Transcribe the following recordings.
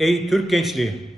Ey Türk gençliği!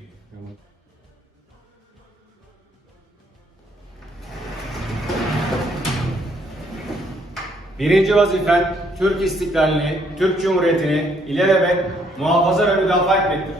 Birinci vazifen Türk istiklalini, Türk Cumhuriyeti'ni ilelebet muhafaza ve müdafaa etmektir.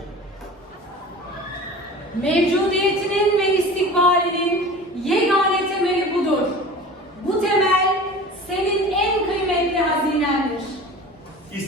Mevcudiyetinin ve istikbalinin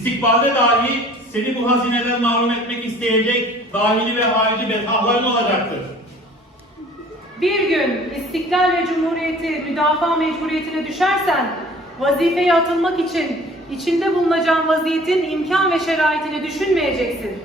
İstikbalde dahi seni bu hazineden mahrum etmek isteyecek dahili ve harici bedhahların olacaktır. Bir gün istiklal ve cumhuriyeti müdafaa mecburiyetine düşersen, vazifeye atılmak için içinde bulunacağın vaziyetin imkan ve şeraitini düşünmeyeceksin.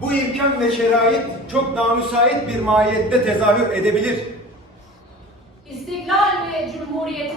Bu imkan ve şerait çok namüsait bir mahiyette tezahür edebilir. İstiklal ve bütün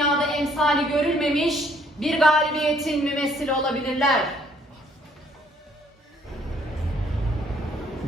dünyada emsali görülmemiş bir galibiyetin mümessili olabilirler.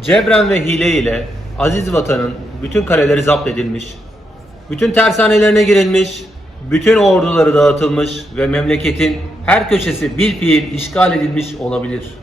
Cebren ve hile ile aziz vatanın bütün kaleleri zapt edilmiş, bütün tersanelerine girilmiş, bütün orduları dağıtılmış ve memleketin her köşesi bil fiil işgal edilmiş olabilir.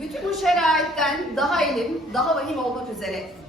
Bütün bu şeraitten daha ilim, daha vahim olmak üzere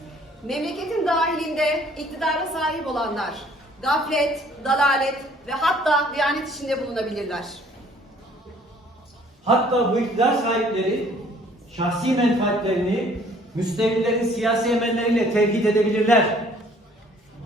memleketin dahilinde iktidara sahip olanlar gaflet, dalalet ve hatta diyanet içinde bulunabilirler. Hatta bu iktidar sahipleri şahsi menfaatlerini müstevlilerin siyasi emelleriyle tehdit edebilirler.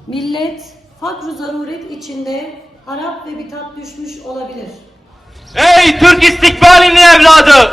Millet fakr zaruret içinde harap ve bitap düşmüş olabilir. Ey Türk istikbalinin evladı!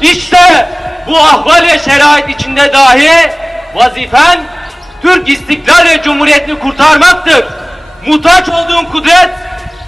İşte bu ahval ve şerait içinde dahi vazifen Türk istiklal ve cumhuriyetini kurtarmaktır. Muhtaç olduğun kudret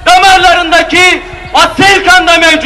damarlarındaki asil kanda mevcuttur.